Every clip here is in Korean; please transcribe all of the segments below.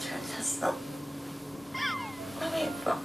잤어? 너무 예뻐.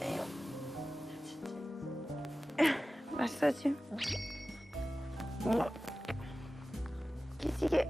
잤대요. 마사지. 응. 기지개.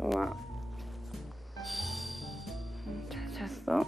응, 잘 잤어?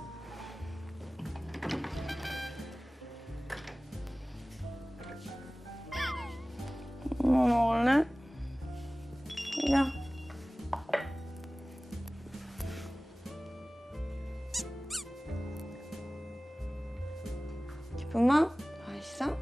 뭐 먹을래? 그냥. 기쁨아? 맛있어?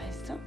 맛있어?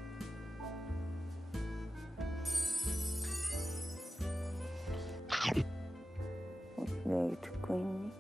왜 여기 듣고 있니?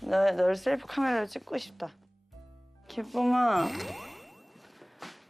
너, 널 셀프 카메라로 찍고 싶다. 기쁨아.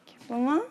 기쁨아?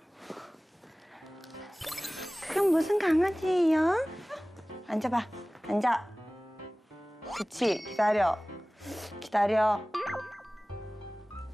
무슨 강아지예요? 앉아봐. 앉아. 그치. 기다려. 기다려.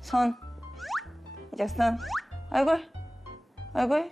손. 이제 손. 얼굴. 얼굴.